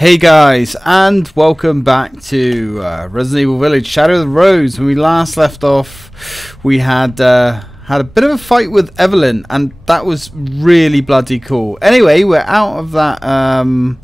Hey guys, and welcome back to uh, Resident Evil Village Shadow of the Rose. When we last left off, we had uh, had a bit of a fight with Evelyn, and that was really bloody cool. Anyway, we're out of that um,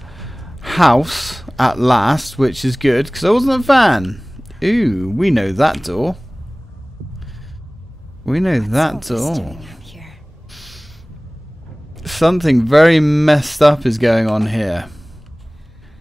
house at last, which is good, because I wasn't a fan. Ooh, we know that door. We know that door. Something very messed up is going on here.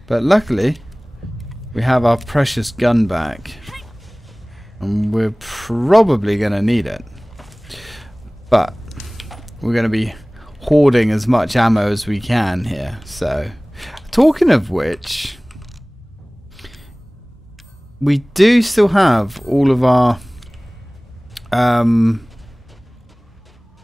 But luckily, we have our precious gun back. And we're probably going to need it. But we're going to be hoarding as much ammo as we can here. So, talking of which, we do still have all of our um,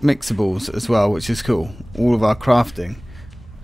mixables as well, which is cool. All of our crafting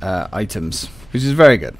uh, items, which is very good.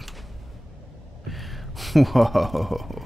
Whoa.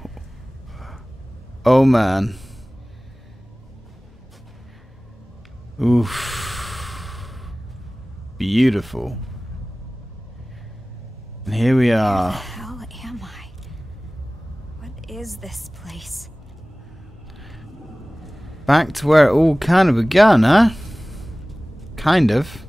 Oh man. Oof. Beautiful. And here we are. How am I? What is this place? Back to where it all kind of began, huh? Kind of.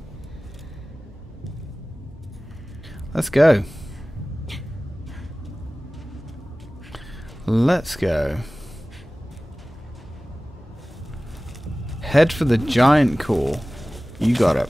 Let's go. Let's go. Head for the giant core. You got it.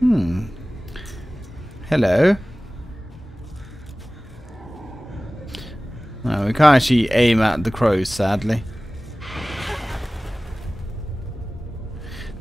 Hmm. Hello. No, we can't actually aim at the crows, sadly.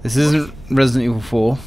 This isn't Resident Evil 4.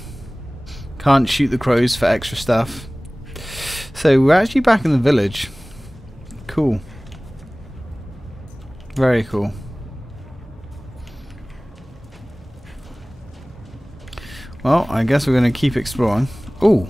Can't shoot the crows for extra stuff. So we're actually back in the village. Cool. Very cool. Well, I guess we're going to keep exploring. Ooh.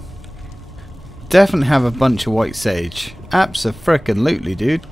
Definitely have a bunch of white sage. Abso-frickin-lutely, dude.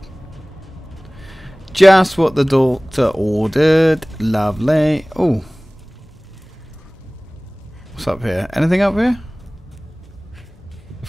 Just what the doctor ordered. Lovely. Oh. What's up here? Anything up here?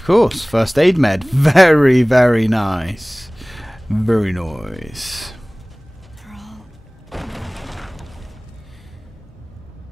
Course, first aid med. Very, very nice. Very nice. They're all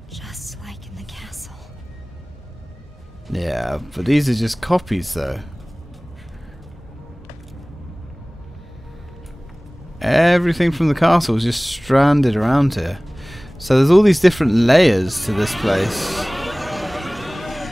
just like in the castle. Yeah, but these are just copies though. Everything from the castle is just stranded around here. So there's all these different layers to this place.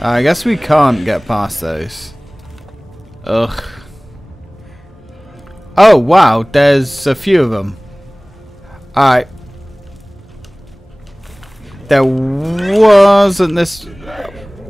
I guess we can't get past those. Ugh. Oh, wow. There's a few of them. Alright. There wasn't this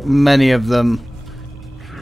many of them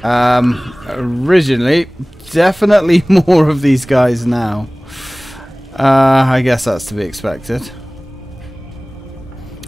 um, originally. Definitely more of these guys now. Uh, I guess that's to be expected.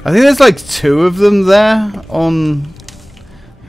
I think there's like two of them there on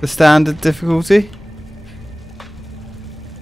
the standard difficulty.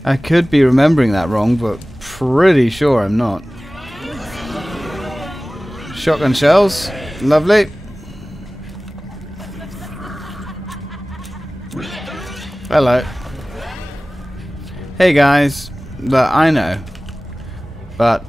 I could be remembering that wrong, but pretty sure I'm not. Shotgun shells. Lovely. Hello. Hey guys. But I know. But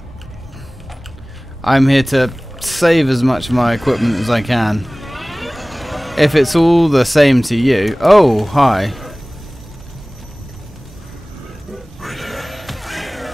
I'm here to save as much of my equipment as I can. If it's all the same to you. Oh, hi.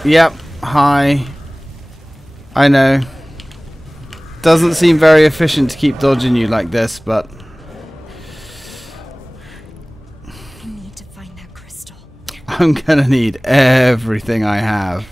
Yep, hi. I know. Doesn't seem very efficient to keep dodging you like this, but... I need to find that crystal. I'm gonna need everything I have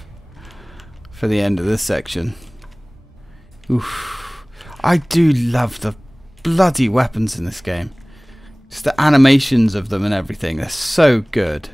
for the end of this section. Oof. I do love the bloody weapons in this game. Just the animations of them and everything. They're so good.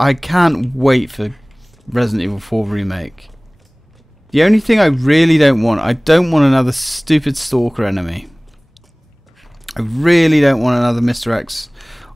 I can't wait for Resident Evil 4 Remake. The only thing I really don't want, I don't want another stupid stalker enemy. I really don't want another Mr. X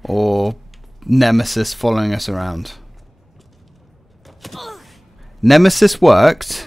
or Nemesis following us around. Nemesis worked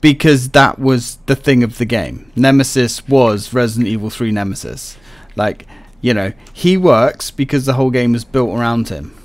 because that was the thing of the game. Nemesis was Resident Evil 3 Nemesis. Like, You know, he works because the whole game is built around him.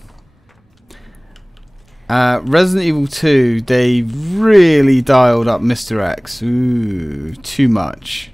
Uh, Resident Evil 2, they really dialed up Mr. X. Ooh, too much.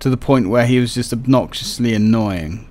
To the point where he was just obnoxiously annoying.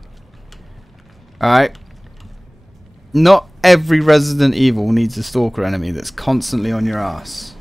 Alright. Not every Resident Evil needs a stalker enemy that's constantly on your ass.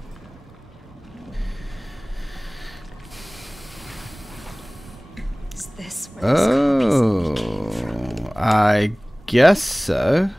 Is this where Oh, I guess so.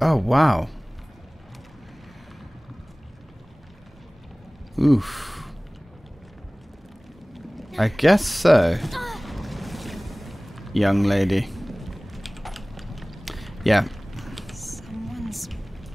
Oh, wow. Oof. I guess so. Young lady. Yeah, Someone's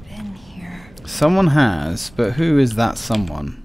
been here. someone has, but who is that someone?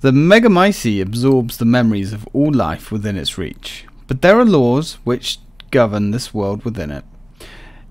The Megamycete absorbs the memories of all life within its reach, but there are laws which govern this world within it.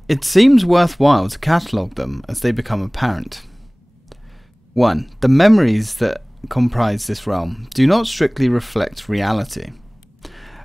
It seems worthwhile to catalogue them as they become apparent. 1. The memories that comprise this realm do not strictly reflect reality.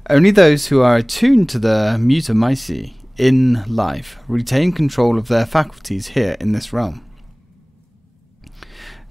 Only those who are attuned to the mutamycete in life retain control of their faculties here in this realm.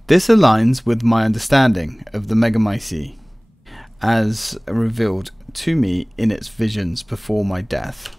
This aligns with my understanding of the Megamycete as revealed to me in its visions before my death.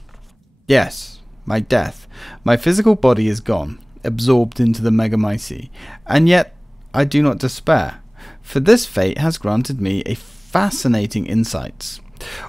Yes, my death. My physical body is gone, absorbed into the Megamycete, and yet I do not despair, for this fate has granted me a fascinating insights.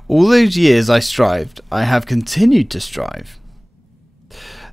All those years I strived, I have continued to strive.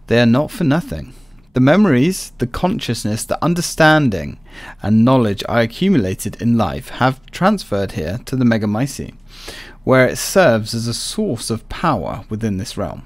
They are not for nothing. The memories, the consciousness, the understanding, and knowledge I accumulated in life have transferred here to the Megamycete, where it serves as a source of power within this realm.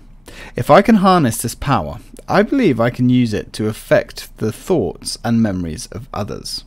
If I can harness this power, I believe I can use it to affect the thoughts and memories of others.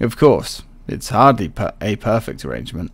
Of course, it's hardly per- a perfect arrangement.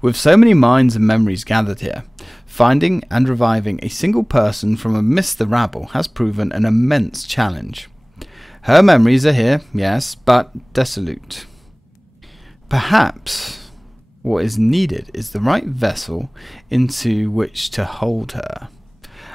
With so many minds and memories gathered here, finding and reviving a single person from amidst the rabble has proven an immense challenge. Her memories are here, yes, but desolate. Perhaps what is needed is the right vessel into which to hold her.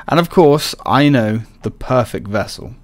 And of course, I know the perfect vessel.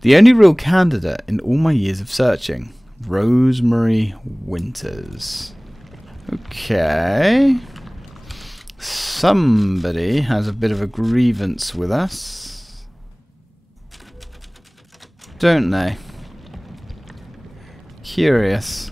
The only real candidate in all my years of searching Rosemary Winters. Okay. Somebody has a bit of a grievance with us. Don't they? Curious.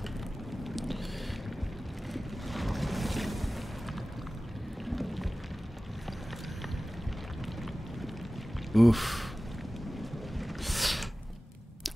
Oof.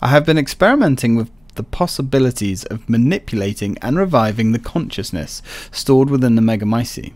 I have been experimenting with the possibilities of manipulating and reviving the consciousness stored within the Megamycete.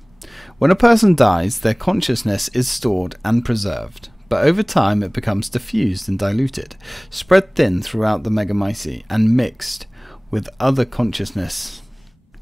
When a person dies, their consciousness is stored and preserved, but over time it becomes diffused and diluted, spread thin throughout the Megamycete, and mixed with other consciousness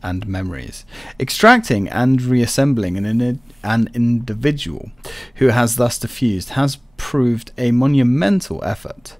and memories. Extracting and reassembling an, an individual who has thus diffused has proved a monumental effort.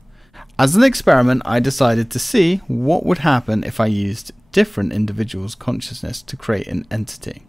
As an experiment, I decided to see what would happen if I used different individuals' consciousness to create an entity.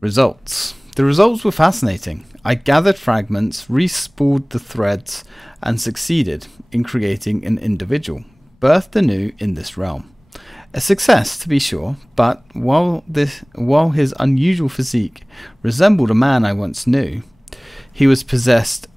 Results. The results were fascinating. I gathered fragments, respooled the threads, and succeeded in creating an individual, birthed anew in this realm. A success, to be sure, but while this, while his unusual physique resembled a man I once knew, he was possessed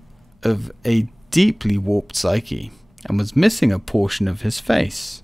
of a deeply warped psyche and was missing a portion of his face.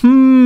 Hmm.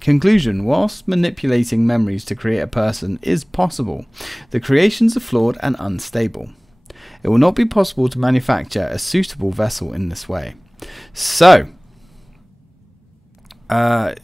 Conclusion Whilst manipulating memories to create a person is possible, the creations are flawed and unstable. It will not be possible to manufacture a suitable vessel in this way. So, uh,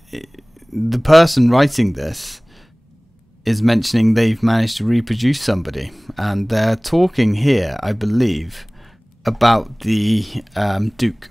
the person writing this is mentioning they've managed to reproduce somebody, and they're talking here, I believe, about the um, Duke.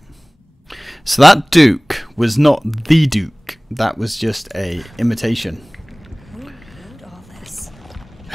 So that Duke was not the Duke. That was just a imitation.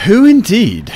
Who indeed?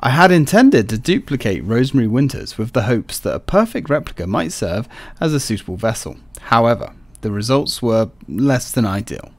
I had intended to duplicate Rosemary Winters with the hopes that a perfect replica might serve as a suitable vessel. However, the results were less than ideal.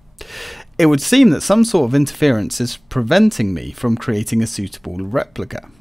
It would seem that some sort of interference is preventing me from creating a suitable replica.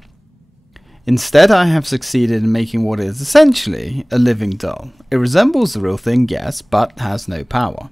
Instead, I have succeeded in making what is essentially a living doll. It resembles the real thing, yes, but has no power.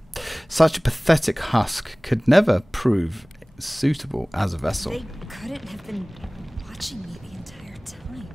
Such a pathetic husk could never prove suitable as a vessel. They couldn't have been watching me the entire time.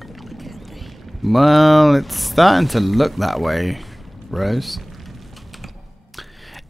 Could they? Well, it's starting to look that way, Rose.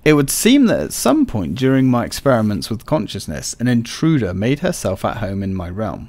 It would seem that at some point during my experiments with consciousness, an intruder made herself at home in my realm.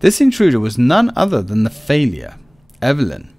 This intruder was none other than the failure, Evelyn,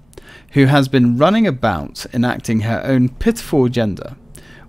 who has been running about enacting her own pitiful agenda,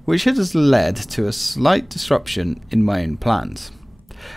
which has led to a slight disruption in my own plans.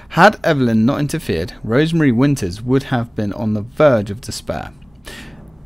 Had Evelyn not interfered, Rosemary Winters would have been on the verge of despair,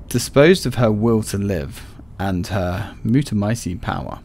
disposed of her will to live and her mutamycete power.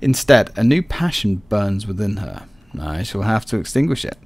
Instead, a new passion burns within her. I shall have to extinguish it.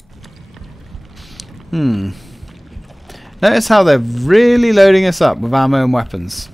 Hmm. Notice how they're really loading us up with ammo and weapons.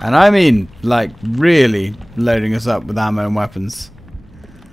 And I mean, like, really loading us up with ammo and weapons.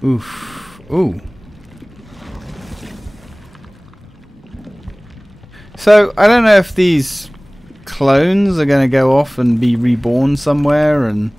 Oof. Ooh. So, I don't know if these clones are going to go off and be reborn somewhere and,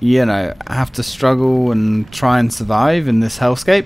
you know, have to struggle and try and survive in this hellscape.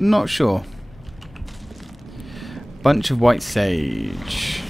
Not sure. Bunch of white sage.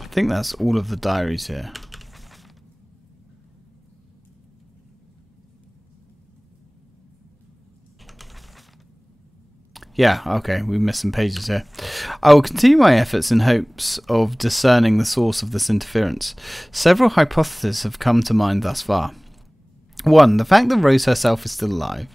I think that's all of the diaries here. Yeah, okay, we missed some pages here. I will continue my efforts in hopes of discerning the source of this interference. Several hypotheses have come to mind thus far. 1. The fact that Rose herself is still alive.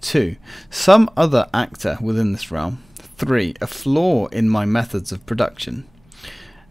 2. Some other actor within this realm. 3. A flaw in my methods of production.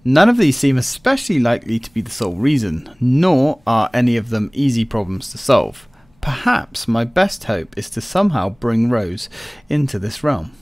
None of these seem especially likely to be the sole reason, nor are any of them easy problems to solve. Perhaps my best hope is to somehow bring Rose into this realm,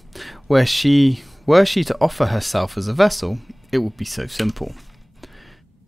where she, were she to offer herself as a vessel, it would be so simple.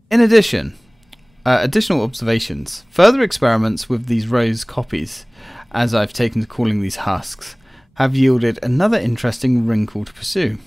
In addition, uh, additional observations. Further experiments with these rose copies, as I've taken to calling these husks, have yielded another interesting wrinkle to pursue.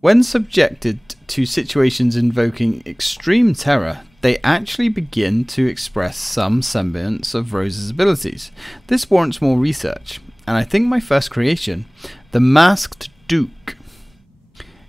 When subjected to situations invoking extreme terror, they actually begin to express some semblance of Rose's abilities. This warrants more research, and I think my first creation, the Masked Duke,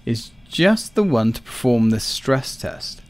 is just the one to perform this stress test.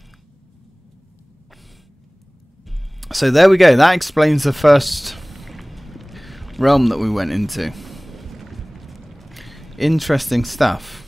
So there we go. That explains the first realm that we went into. Interesting stuff.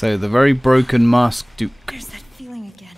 So the very broken mask duke. There's that feeling again.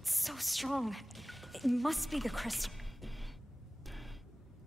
It's so strong. It must be the crystal.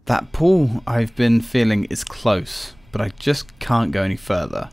That pull I've been feeling is close, but I just can't go any further.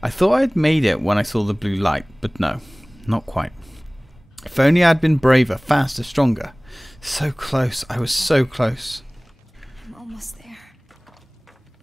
I thought I'd made it when I saw the blue light, but no, not quite. If only I'd been braver, faster, stronger. So close, I was so close. I'm almost there.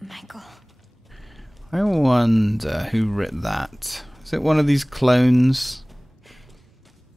Michael. I wonder who writ that. Is it one of these clones?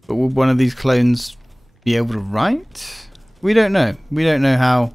But would one of these clones be able to write? We don't know. We don't know how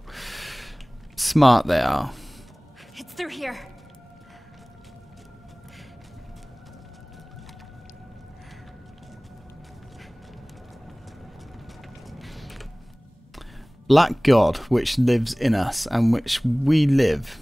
smart they are. It's through here. Black God, which lives in us and which we live,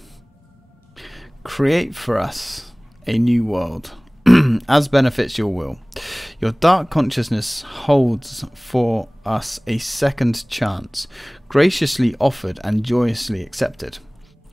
create for us a new world as benefits your will. Your dark consciousness holds for us a second chance, graciously offered and joyously accepted.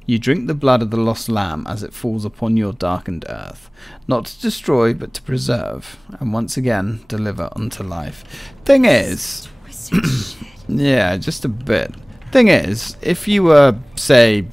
You drink the blood of the lost lamb as it falls upon your darkened earth, not to destroy but to preserve, and once again deliver unto life. Thing is, yeah, just a bit. Thing is, if you were, say,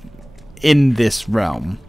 in this realm,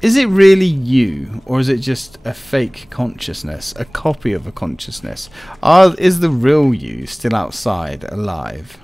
is it really you, or is it just a fake consciousness, a copy of a consciousness? Are, is the real you still outside, alive?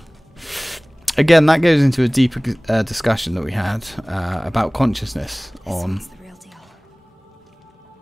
again, that goes into a deeper uh, discussion that we had uh, about consciousness on one's the real deal.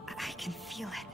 I, I can feel it.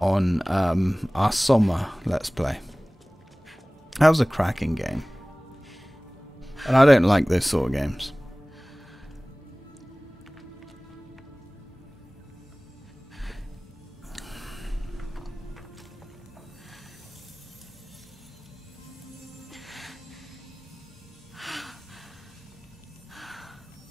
on um, our Soma Let's Play. That was a cracking game. And I don't like those sort of games.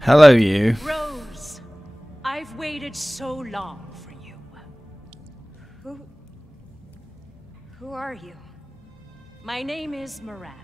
Hello, you. Rose, I've waited so long for you. Who. Who are you? My name is Miranda.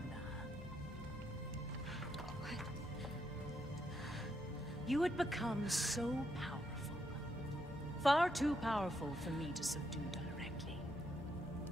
What? You had become so powerful. Far too powerful for me to subdue directly.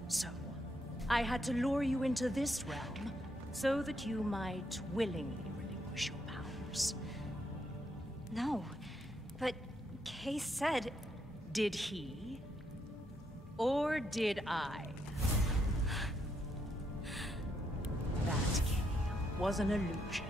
So, I had to lure you into this realm so that you might willingly relinquish your powers. No. But Kay said. Did he? Or did I? That Kay was an illusion.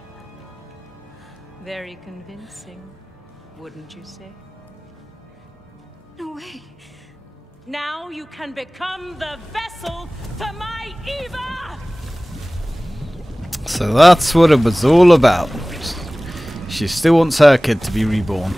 Very convincing, wouldn't you say? No way. Now you can become the vessel for my Eva! So that's what it was all about. She still wants her kid to be reborn.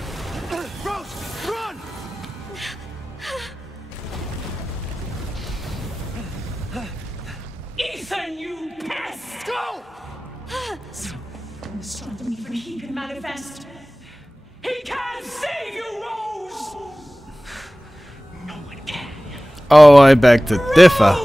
Oh, I beg to differ.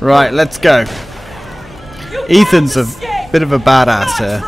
Right, let's go. Ethan's a bit of a badass here.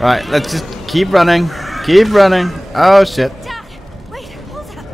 Right, let's just keep running. Keep running. Oh, shit. Dad! Wait, hold up.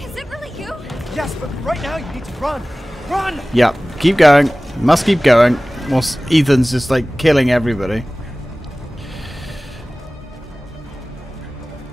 Is it really you? Yes, but right now you need to run. Run! Yep, keep going. Must keep going. Whilst Ethan's just like killing everybody.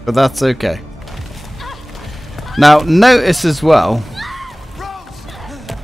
But that's okay. Now, notice as well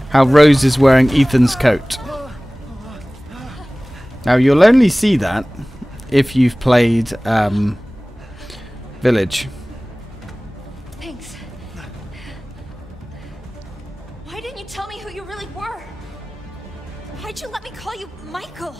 how Rose is wearing Ethan's coat. Now, you'll only see that if you've played um, Village. Thanks. Why didn't you tell me who you really were? Why'd you let me call you Michael?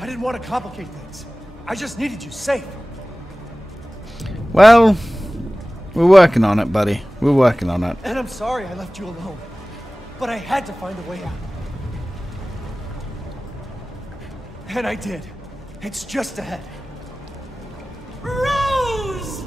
I didn't want to complicate things. I just needed you safe. Well, we're working on it, buddy. We're working on it. And I'm sorry I left you alone. But I had to find a way out. And I did. It's just ahead. Rose!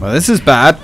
Well, this is bad.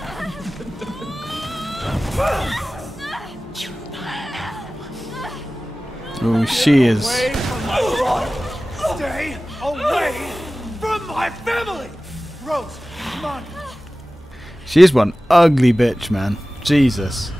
Oh, she is. Away from my blood. Stay away from my family! Rose, come on. She is one ugly bitch, man. Jesus.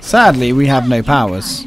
Sadly, we have no powers.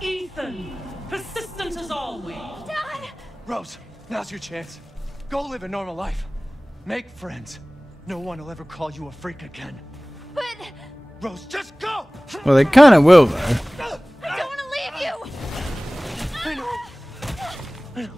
Ethan, persistent as always. Dad! Rose, now's your chance. Go live a normal life. Make friends. No one will ever call you a freak again. But Rose, just go! Well, they kind of will, though. I don't want to leave you! I know. I know.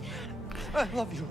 I love you.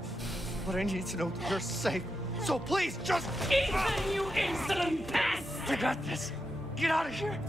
But I need to know you're safe. So please, just... Ethan, you insolent pest! I got this. Get out of here.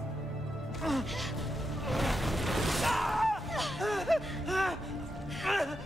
Ah! Ah! Ah!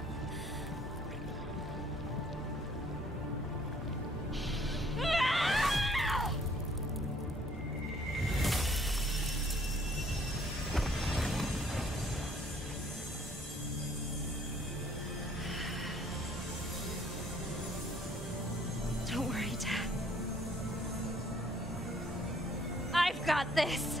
This.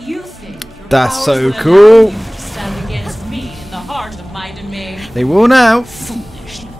You think That's so cool. stand against me in the heart of my domain? They will now. Foolish little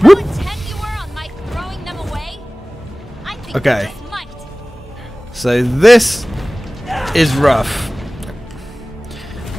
How intent you were on my throwing them away? I think Okay. you just might. So this is rough.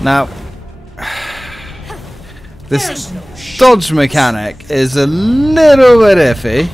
Now, this no dodge mechanic is a little bit iffy.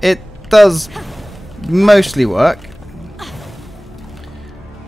It does mostly work.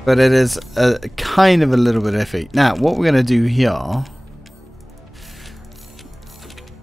But it is a, kind of a little bit iffy. Now, what we're going to do here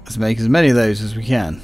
is make as many of those as we can.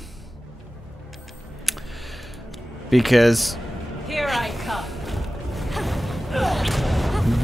Because Here I come.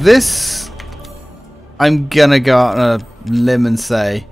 this, I'm going to go out on a limb and say,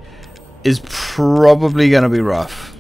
is probably going to be rough.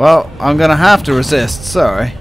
Well, I'm going to have to resist, sorry.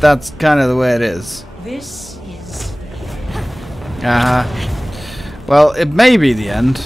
That's kind of the way it is. This is Uh huh. Well, it may be the end.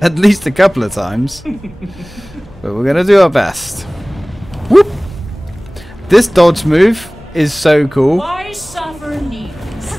At least a couple of times. but we're going to do our best. Whoop! This dodge move is so cool. why suffer needs.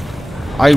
I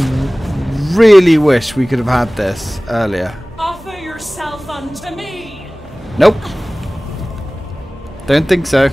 really wish we could have had this earlier. Offer yourself unto me. Nope. Don't think so.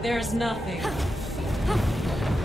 There's nothing.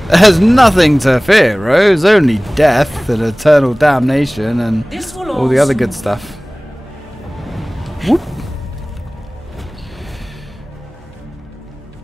There's nothing to fear, Rose. Only death and eternal damnation and all the other good stuff. Whoop.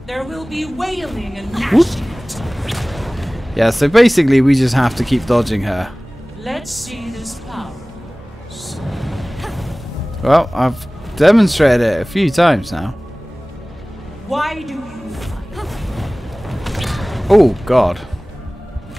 There will be wailing and gnashing. Yeah, so basically we just have to keep dodging her. Let's see this power. Well, I've demonstrated it a few times now. Why do you fight? Oh, God.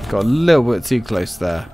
Got a little bit too close there.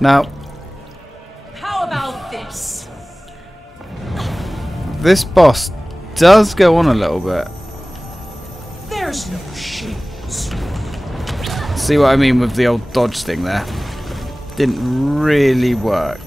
Now, How about this? this boss does go on a little bit. There's no shades. See what I mean with the old dodge thing there? Didn't really work.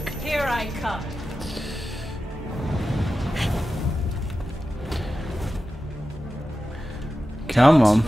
Come on.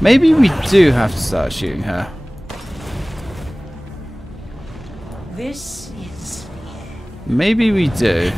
Maybe we do have to start shooting her. This is Maybe we do.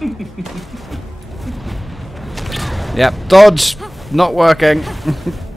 yep, dodge. Not working.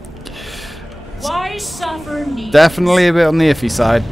why suffer needs. Definitely a bit on the iffy side.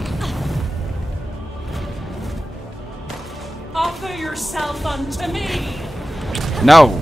Offer yourself unto me. No.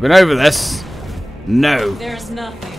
Been over this. No. There's nothing.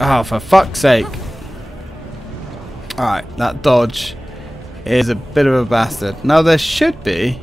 Oh, for fuck's sake. Alright, that dodge is a bit of a bastard. Now, there should be,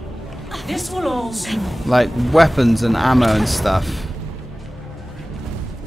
This will also. like, weapons and ammo and stuff.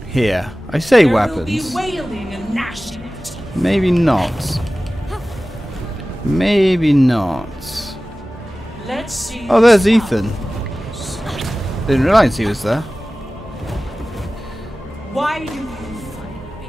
Here. I say There weapons. be and gnashing of teeth. Maybe not. Maybe not. Let's see. Oh, there's Ethan. Didn't realize he was there. Why do you?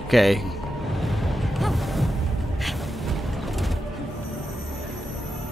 Okay.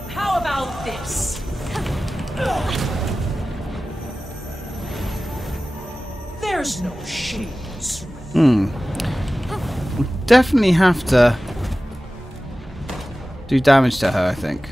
How about this? There's no shades. Hmm. Definitely have to do damage to her, I think.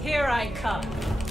Here I come.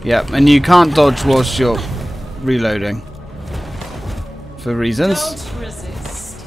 Yep, and you can't dodge whilst you're reloading. For reasons. Don't resist.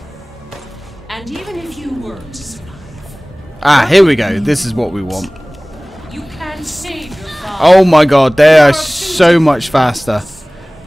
And even if you were to survive, Ah, here we go. This is what we want. you can save your father. Oh my god, they are so much faster.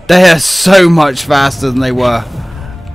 They are so much faster than they were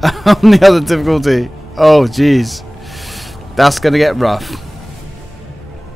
on the other difficulty. Oh, jeez. That's going to get rough.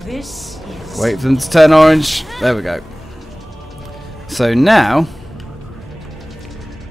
This Wait for them to turn orange. There we go. So now,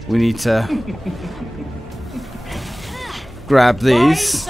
we need to grab these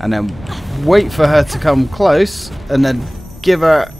and then wait for her to come close and then give her...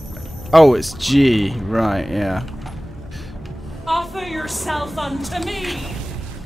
Oh, it's G. Right, yeah. Offer yourself unto me.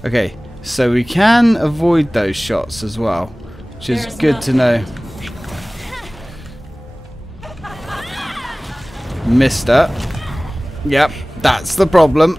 Okay, So we can avoid those shots as well, which is There's good to know. Missed it. Yep, that's the problem.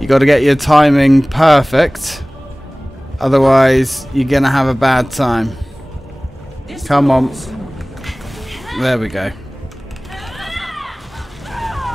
You got to get your timing perfect. Otherwise, you're going to have a bad time. Come on. There we go.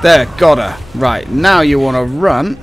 There, got her. Right, now you want to run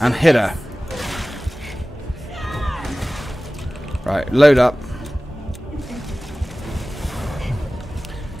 and hit her. Right, load up.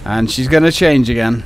And she's going to change again.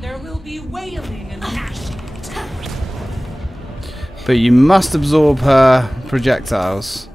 There will be wailing and gnashing. But you must absorb her projectiles,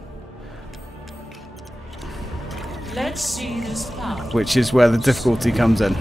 Let's see this power. which is where the difficulty comes in.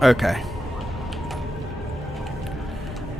Okay.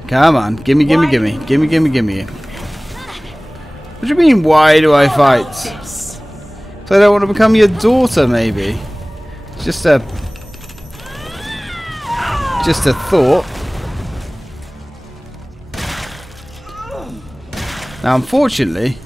Come on, gimme, gimme, gimme, gimme, gimme, gimme. What do you mean, why do I fight? So I don't want to become your daughter, maybe. Just a... Just a thought. Now, unfortunately,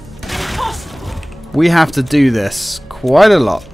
we have to do this quite a lot.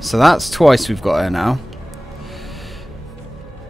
So that's twice we've got her now.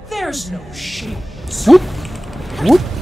There's no shame. Whoop! Whoop!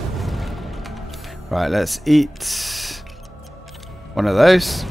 Right, let's eat one of those.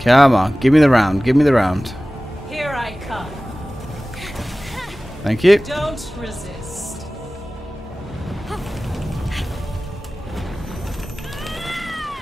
Come on, give me the round, give me the round. Here I come. Thank you. Don't resist.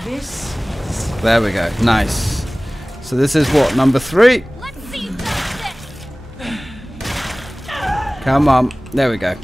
This There we go, nice. So this is what, number three? Let's see you does this. Come on, there we go.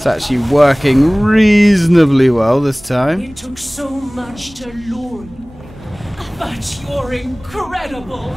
It's actually working reasonably well this time. It took so much to lure you. But you're incredible.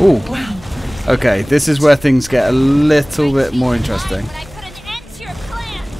Ooh, Wow. okay, this is where things get a little bit more interesting. But I put an end to your plans.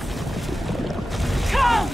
Come!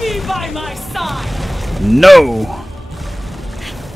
Be by my side! No!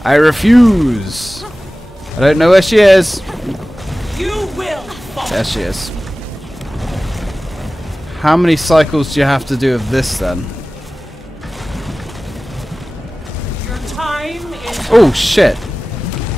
I refuse! I don't know where she is. You will fall! There she is. How many cycles do you have to do of this then? Your time is Oh shit!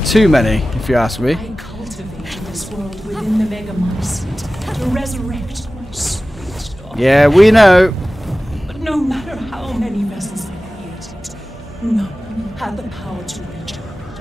Too many, if you ask me. I cultivated this world within the Megamycete to resurrect my sweet daughter. Yeah, we know. But no matter how many vessels I created, none had the power to regenerate.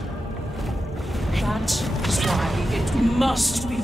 That is why it must be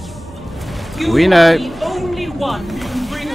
you. You We are know. the only one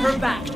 who can bring her back.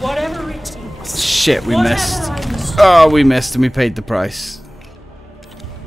Whatever it takes. Shit, we whatever missed. Oh, we missed and we paid the price.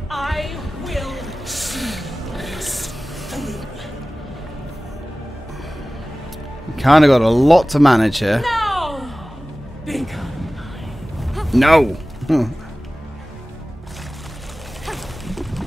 I will see this through. Kinda got a lot to manage here. Now, become No!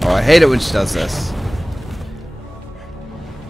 Oh, I hate it when she does this.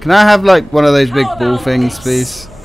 Can I have like one of those big ball things, this? please?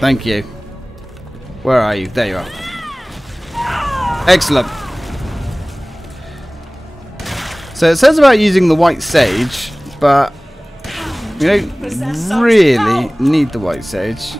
Thank you. Where are you? There you are. Excellent. So it says about using the white sage, but we don't really need the white sage.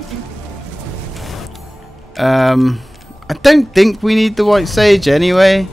Um, I don't think we need the white sage anyway.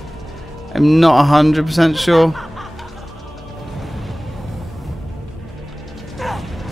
I'm not 100% sure.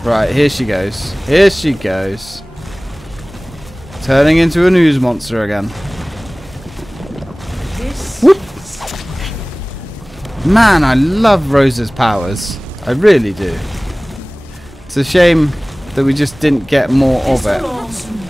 Right, here she goes. Here she goes. Turning into a news monster again. Whoop. Man, I love Rosa's powers. I really do. It's a shame that we just didn't get more of it. belongs to me.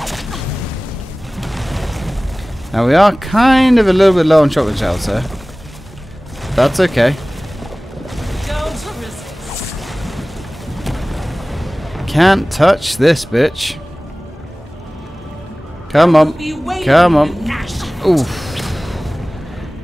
Now we are kind of a little bit low on chocolate shells here. That's okay. Can't touch this bitch. Come on. Come on. Oof.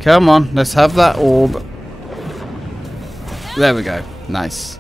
Come on, let's have that orb. There we go. Nice.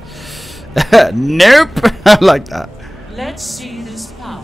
nope. I like that. Let's see this power.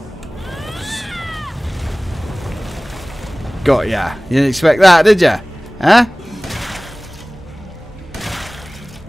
Got ya. You didn't expect that, did ya? Huh?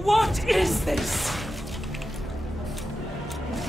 What is this?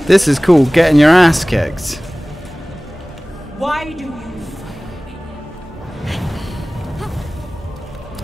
This is called getting your ass kicked. Why do you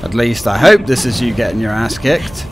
At least I hope this is you getting your ass kicked.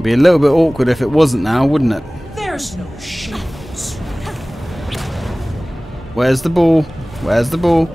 Be a little bit awkward if it wasn't now, wouldn't it? There's no shields. Where's the ball? Where's the ball?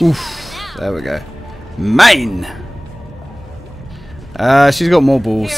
Oof. There we go. Main! Uh, she's got more balls.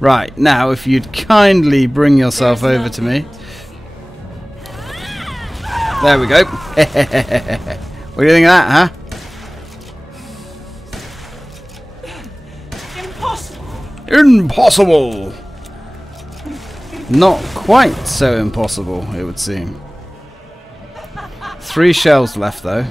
Right, now if you'd kindly bring yourself There's over to me. There we go. what do you think of that, huh? Impossible. Impossible! Not quite so impossible, it would seem. Three shells left, though.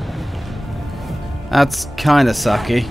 That's kind of sucky.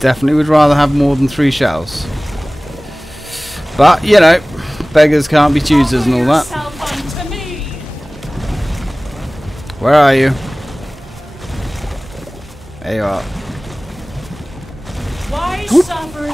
Definitely would rather have more than three shells. But, you know, beggars can't be choosers and all that. Yourself unto me. Where are you? There you are. Why suffer?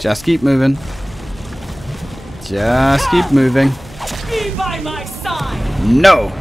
Just keep moving. Just keep moving. Be by my side. No!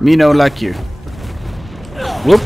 Me no like you. Whoop.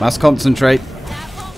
Must concentrate.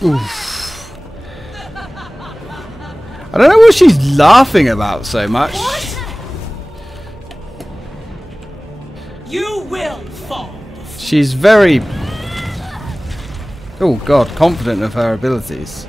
Oof. I don't know what she's laughing about so much. You will fall. She's very... Oh god, confident of her abilities.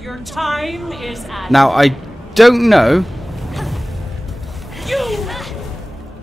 Your time is at Now, I don't know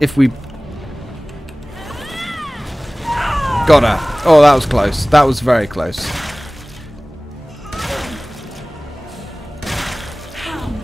if we... Got her. Oh, that was close. That was very close.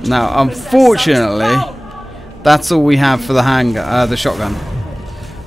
Now, unfortunately, that's all we have for the hang uh, the shotgun,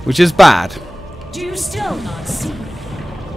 which is bad. Do you still not see?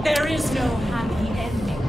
There is no happy ending.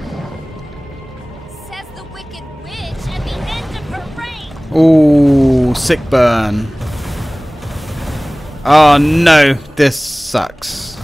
Says the wicked witch at the end of her reign. Ooh, sick burn. Oh no, this sucks.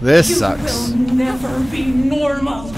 This You sucks. will never be normal.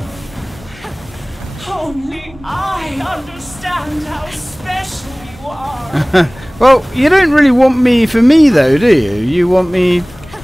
Only I understand how special you are. Well, you don't really want me for me though, do you? You want me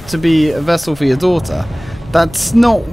to be a vessel for your daughter. That's not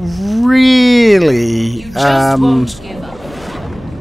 really. You just Um, won't give up.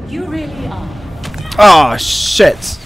You really are. oh shit.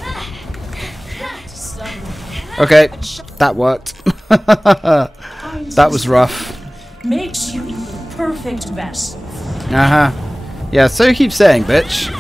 Okay, that worked. that was rough. Makes you the perfect vessel. Uh huh. Yeah, so you keep saying, bitch.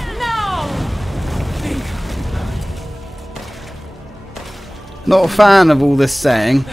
Not a fan of all this saying.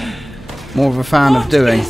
More of a fan of doing.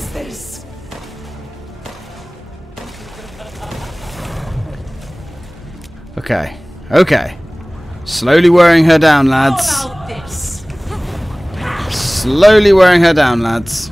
Okay. Okay. Slowly wearing her down, lads. Slowly wearing her down, lads.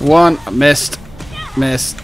One. Missed. Missed.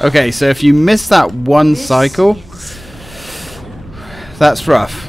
Okay, so if you miss that one cycle, that's rough.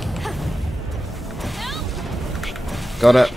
Got it.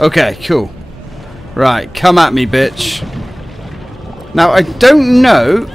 Okay, cool. Right, come at me, bitch. Now, I don't know...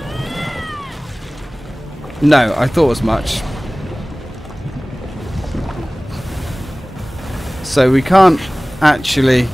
No, I thought as much. So we can't actually...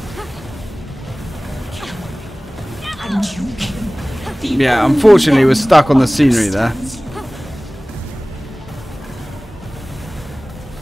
Yeah, unfortunately we're stuck on the scenery there.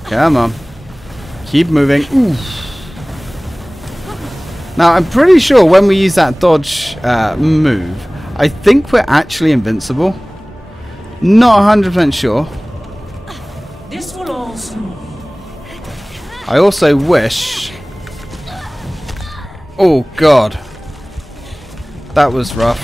Come on. Keep moving. Ooh. Now, I'm pretty sure when we use that dodge uh, move, I think we're actually invincible. Not 100% sure. I also wish... Oh, God. That was rough.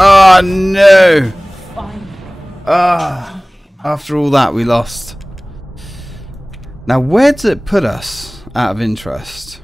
Oh, no. Ah, after all that, we lost. Now, where does it put us, out of interest?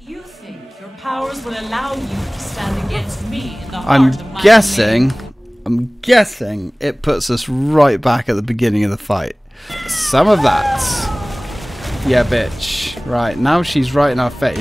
You think your powers will allow you to stand against me in the heart I'm of my guessing. I'm guessing it puts us right back at the beginning of the fight. Some of that. Yeah, bitch. Right, now she's right in our face.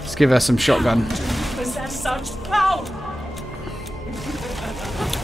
Let's give her some shotgun.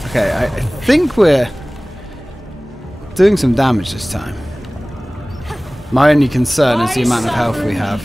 Okay, I, I think we're doing some damage this time. My only concern is the amount of health we have.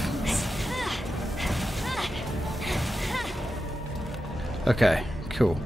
Okay, cool.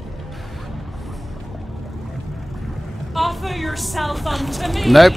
Offer yourself unto me. Nope,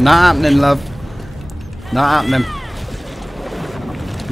not happening, love. Not happening.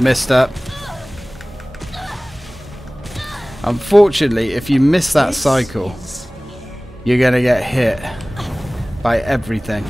Missed up. Unfortunately, if you miss that cycle, you're gonna get hit by everything.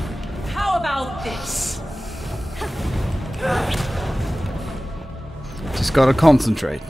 How about this? Just gotta concentrate.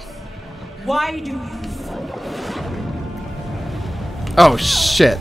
Why do you Oh shit.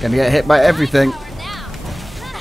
Gonna get hit by everything.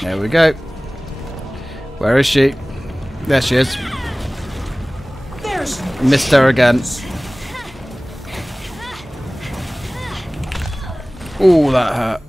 There we go. Where is she? There she is. There's Missed her again. Ooh, that hurt.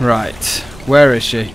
Right. Where is she?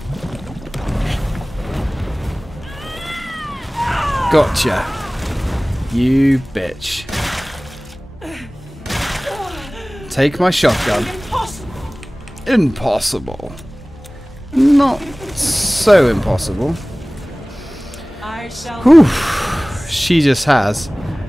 Gotcha. You bitch. Take my shotgun. Impossible. Not so impossible. Whew. She just has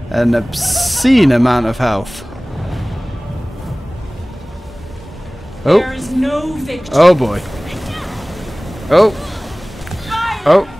an obscene amount of health. Oh, is no victory. oh boy. Oh, oh,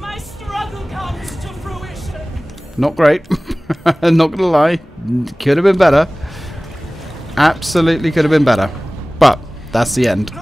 My struggle comes to fruition. not great. not gonna lie. Could have been better. Absolutely could have been better. But that's the end.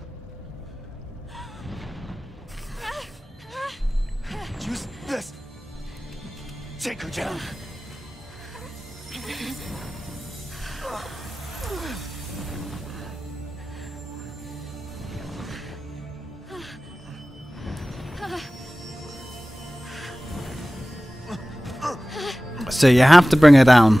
So you have to bring her down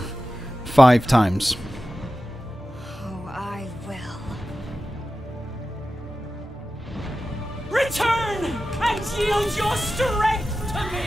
five times. Oh, I will. Return and yield your strength to me.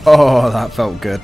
Oh, that felt good.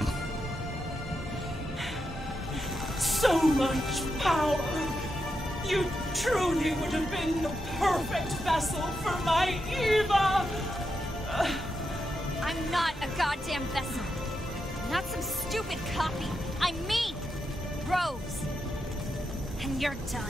And you're done.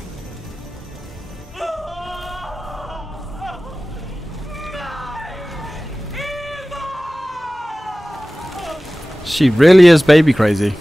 She really is baby crazy.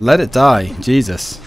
Let it die. Jesus.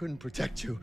Couldn't protect you.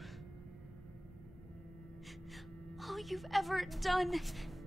All you've ever done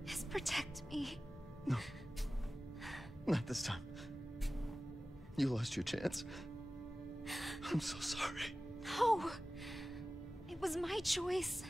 is protect me. No. Not this time. You lost your chance. I'm so sorry. No. It was my choice.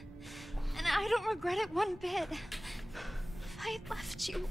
And I don't regret it one bit. If I had left you,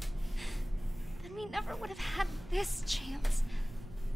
then we never would have had this chance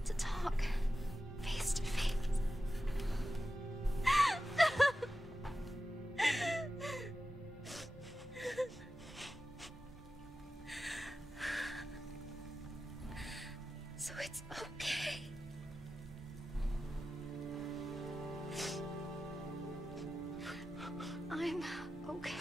to talk face to face. So it's okay. I'm okay.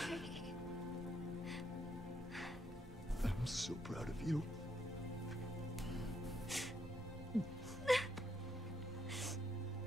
I'm so proud of you.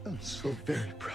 I'm so very proud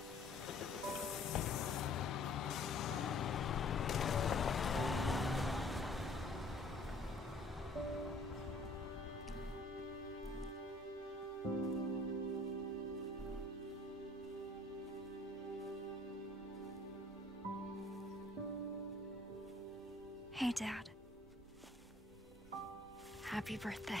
birthday.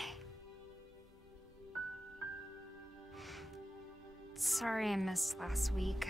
Sorry I missed last week.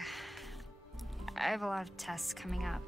I have a lot of tests coming up.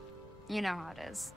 You know how it is.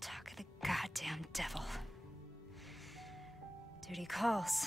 Talk of the goddamn devil. Duty calls.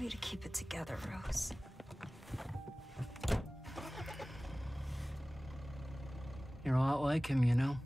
Way to keep it together, Rose. You're a lot like him, you know?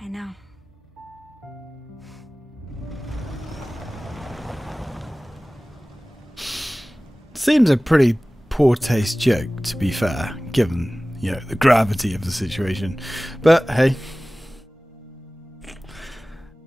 I know. Seems a pretty poor taste joke, to be fair, given you know the gravity of the situation. But hey,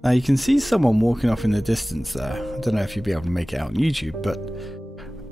now you can see someone walking off in the distance there. I don't know if you'll be able to make it out on YouTube, but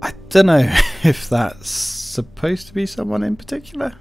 I don't know if that's supposed to be someone in particular.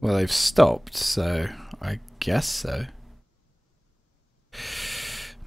Well, they've stopped, so I guess so.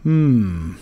Hmm.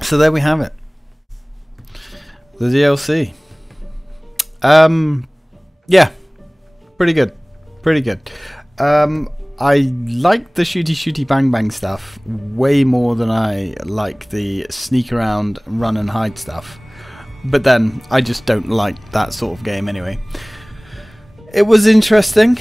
So there we have it. The DLC. Um yeah. Pretty good. Pretty good. Um I like the shooty shooty bang bang stuff way more than I like the sneak around, run and hide stuff. But then I just don't like that sort of game anyway. It was interesting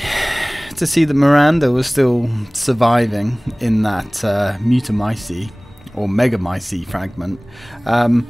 to see that Miranda was still surviving in that uh, Mutamycete or Megamycete fragment. Um,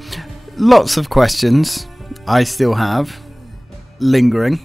lots of questions I still have lingering.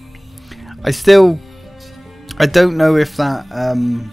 I still I don't know if that um,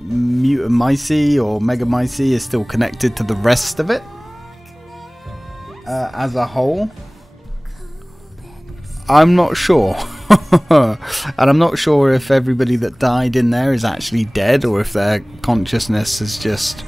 Mutamycete or Megamycete is still connected to the rest of it uh, as a whole. I'm not sure. and I'm not sure if everybody that died in there is actually dead or if their consciousness is just,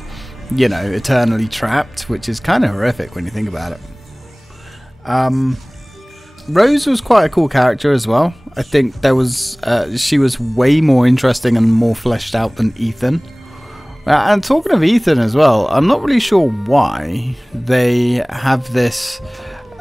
you know, eternally trapped, which is kind of horrific when you think about it. Um, Rose was quite a cool character as well. I think there was uh, she was way more interesting and more fleshed out than Ethan. Uh, and talking of Ethan as well, I'm not really sure why they have this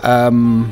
um,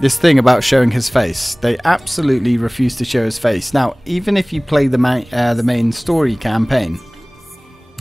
this thing about showing his face. They absolutely refuse to show his face. Now, even if you play the main uh, the main story campaign,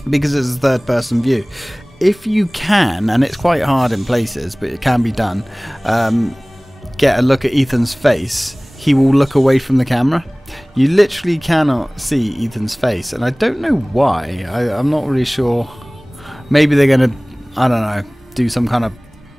because it's a third person view, if you can, and it's quite hard in places, but it can be done. Um, get a look at Ethan's face, he will look away from the camera. You literally cannot see Ethan's face, and I don't know why. I, I'm not really sure. Maybe they're going to, I don't know, do some kind of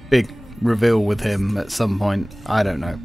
big reveal with him at some point. I don't know.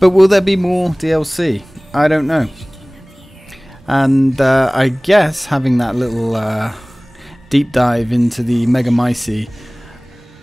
But will there be more DLC? I don't know. And uh, I guess having that little uh, deep dive into the Mega Megamycete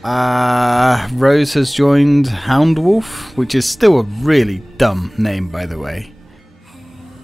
uh, Rose has joined Houndwolf, which is still a really dumb name, by the way.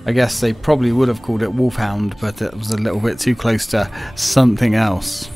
I guess they probably would have called it Wolfhound, but it was a little bit too close to something else.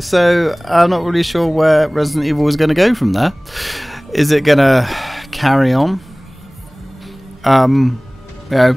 So, I'm not really sure where Resident Evil is going to go from there. Is it going to carry on? Um, you know,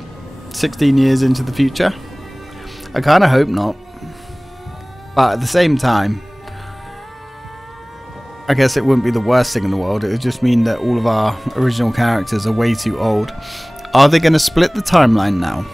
16 years into the future? I kind of hope not. But at the same time, I guess it wouldn't be the worst thing in the world. It would just mean that all of our original characters are way too old. Are they going to split the timeline now?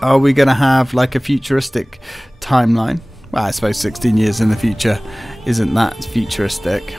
Are we going to have like a futuristic timeline? Well, I suppose 16 years in the future isn't that futuristic.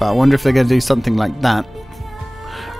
But I wonder if they're going to do something like that.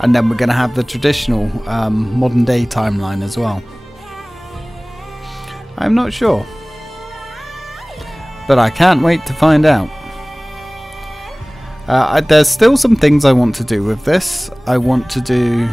And then we're going to have the traditional um, modern day timeline as well. I'm not sure. But I can't wait to find out. Uh, I, there's still some things I want to do with this. I want to do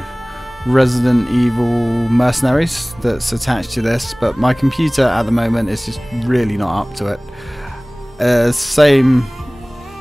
Resident Evil Mercenaries that's attached to this, but my computer at the moment is just really not up to it. Uh, same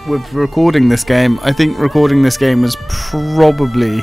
with recording this game. I think recording this game was probably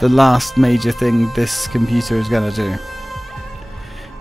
the last major thing this computer is going to do.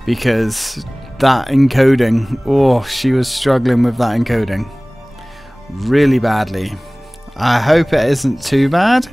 Because that encoding, oh, she was struggling with that encoding really badly. I hope it isn't too bad,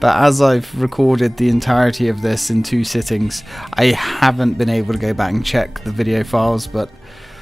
but as I've recorded the entirety of this in two sittings, I haven't been able to go back and check the video files, but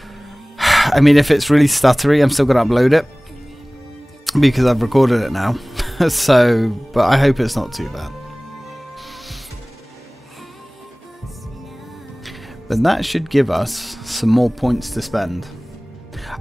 I mean, if it's really stuttery, I'm still going to upload it because I've recorded it now. so, but I hope it's not too bad. But that should give us some more points to spend.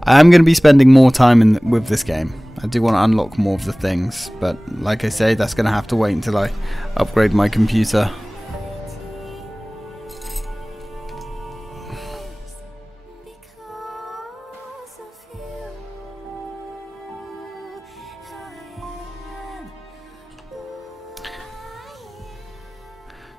I am going to be spending more time in, with this game. I do want to unlock more of the things, but like I say, that's going to have to wait until I upgrade my computer.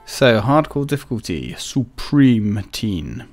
So, hardcore difficulty, Supreme Teen.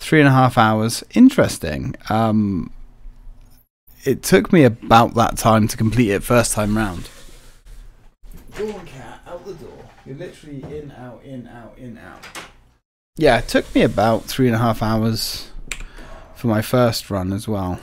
Three and a half hours. Interesting. Um, it took me about that time to complete it first time round. Dawn cat, out the door. You're literally in, out, in, out, in, out. Yeah, it took me about three and a half hours for my first run as well.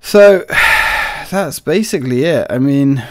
So, that's basically it. I mean,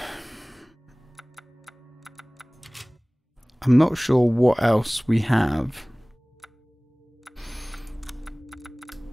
I'm not sure what else we have.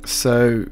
So,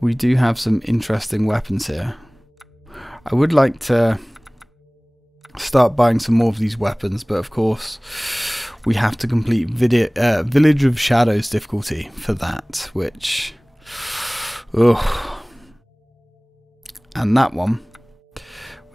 we do have some interesting weapons here. I would like to start buying some more of these weapons, but of course we have to complete video, uh, Village of Shadows difficulty for that, which... Ugh. And that one,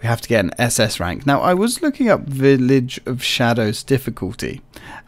we have to get an SS rank. Now, I was looking up Village of Shadows difficulty,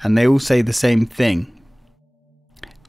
and they all say the same thing.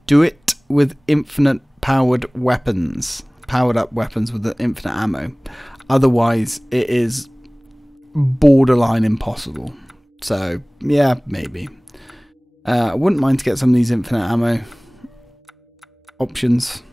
Do it with infinite powered weapons, powered up weapons with the infinite ammo. Otherwise, it is borderline impossible. So, yeah, maybe. Uh, I wouldn't mind to get some of these infinite ammo. options.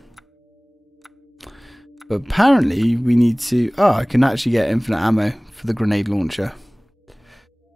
But apparently we need to... Oh, I can actually get infinite ammo for the grenade launcher.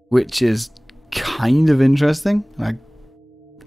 Which is kind of interesting. I'm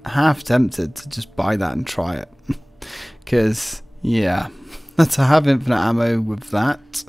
half tempted to just buy that and try it. Because, yeah, to have infinite ammo with that.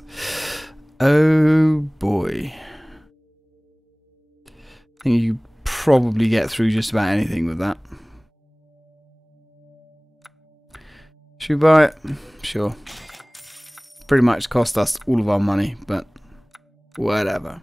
Oh boy. I think you probably get through just about anything with that. Should we buy it? Sure. Pretty much cost us all of our money, but whatever.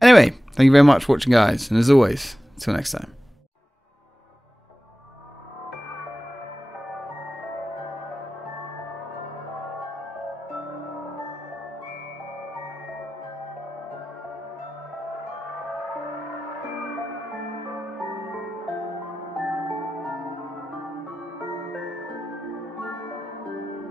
Anyway, thank you very much for watching guys, and as always, until next time.